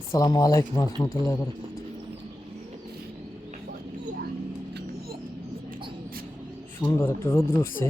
আসসালামু আলাইকুম রহমতুল্লাহ বরকাত সুন্দর একটা রোদ্র উঠছে।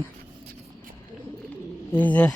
এই যে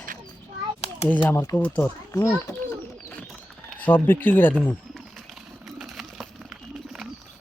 এই যে আমার কবুতর সব বিক্রি করে দিব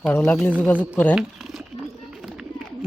কারও লাগলে যোগাযোগ করেন।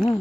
হুম?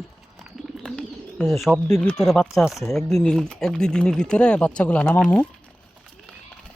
এই যে সবটির ভিতরে বাচ্চা আছে। একদিন এক দুই দিনের ভিতরে বাচ্চাগুলো নামামু।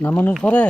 নামানোর পরে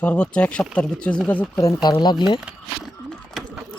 সর্বোচ্চ এক সপ্তাহের ভিতরে যোগাযোগ করেন, কারও লাগলে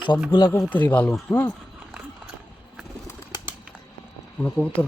সবগুলা কবুতরই ভালো হ্যাঁ? কোনো কবুতর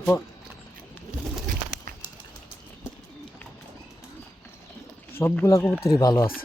সবগুলা কবুতরই ভালো আছে।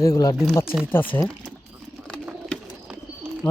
রেগুলার ডিম বাচ্চা দিতে আছে।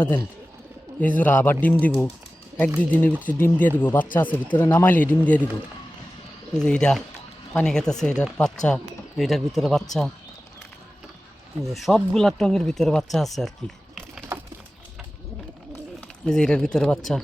দেন, এই জোড়া আবার ডিম দিব। এক দুই দিনের ভিতরে ডিম দিয়ে দিব, বাচ্চা আছে, ভিতরে নামাইলে ডিম দিয়ে দিব। এই যে এইটা। পানি খেতেছে এটার বাচ্চা, এটার ভিতরে বাচ্চা। এই যে সবগুলা টঙের ভিতরে বাচ্চা আছে আর কি। এই যে এটার ভিতরে বাচ্চা।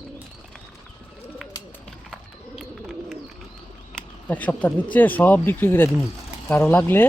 এক সপ্তাহের ভিতরে সব বিক্রি করে দিন কারও লাগলে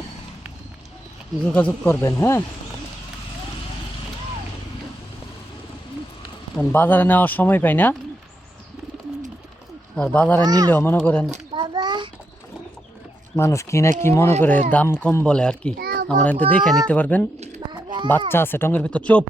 যোগাযোগ করবেন হ্যাঁ? বাজারে নেওয়ার সময় পাই না। আর বাজারে নিলেও মনে করেন মানুষ কিনে কি মনে করে দাম কম বলে আর কি। আমরা এতে দেখে নিতে পারবেন। বাচ্চা আছে টঙ্গের ভিতর, চোপ।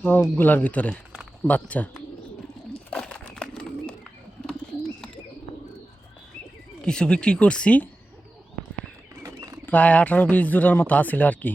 সবগুলার ভিতরে বাচ্চা। কিছু বিক্রি করছি। প্রায় আঠারো বিশ জোড়ার মতো আছিল আর কি।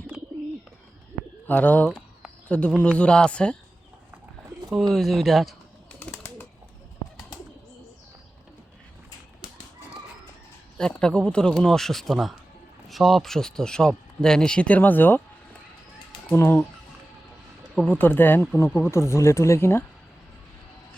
আরও চোদ্দ পনেরো জোড়া আছে। ওই যে ওইটার একটা কবুতরও কোনো অসুস্থ না। সব সুস্থ, সব। দেখেন, এই শীতের মাঝেও কোনো কবুতর দেন কোনো কবুতর ঝুলে টুলে কিনা,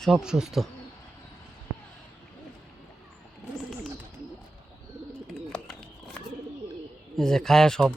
সব সুস্থ। এই যে খায়া সব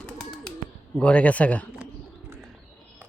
ঘরে গেছে গা।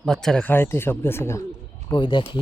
বাচ্চারা খাইতে সব গেছে গা। কই দেখি।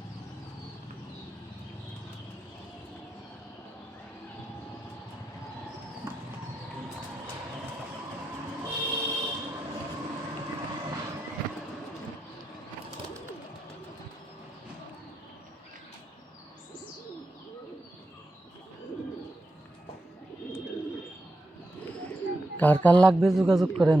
কার কার লাগবে যোগাযোগ করেন?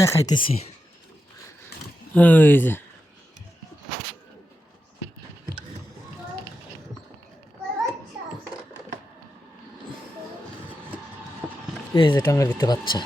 দেখাইতেছি। ওই যে। এই যে টাঙ্গের ভিতরে বাচ্চা।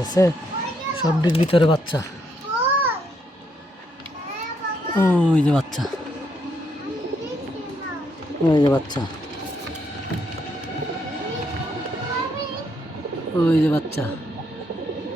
আছে? সবটির ভিতরে বাচ্চা। ওই যে বাচ্চা। ওই যে বাচ্চা। ওই যে বাচ্চা,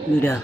দুইটা।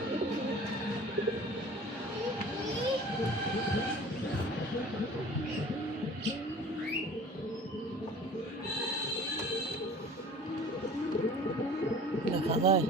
দেখা যায়?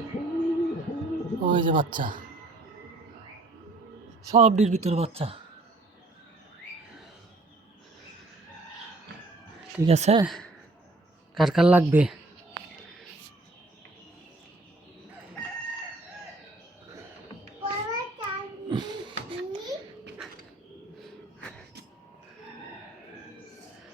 ওই যে বাচ্চা। সবটির ভিতরে বাচ্চা। ঠিক আছে? কার কার লাগবে?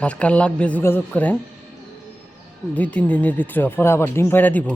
কার কার লাগবে যোগাযোগ করেন? দুই, তিন দিনের ভিতরে, পরে আবার ডিম পায়রা দিব।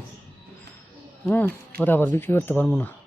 হ্যাঁ পরে আবার বিক্রি করতে পারব না।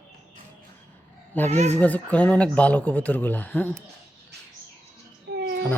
লাগলে যোগাযোগ করেন, অনেক ভালো কবুতরগুলা হ্যাঁ?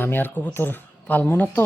আমি আর কবুতর পালবো না তো।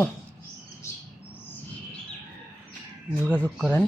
যোগাযোগ করেন।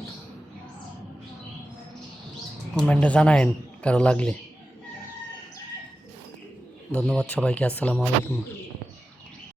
কমেন্টে জানায়েন কারও লাগলে। ধন্যবাদ সবাইকে, আসসালামু আলাইকুম।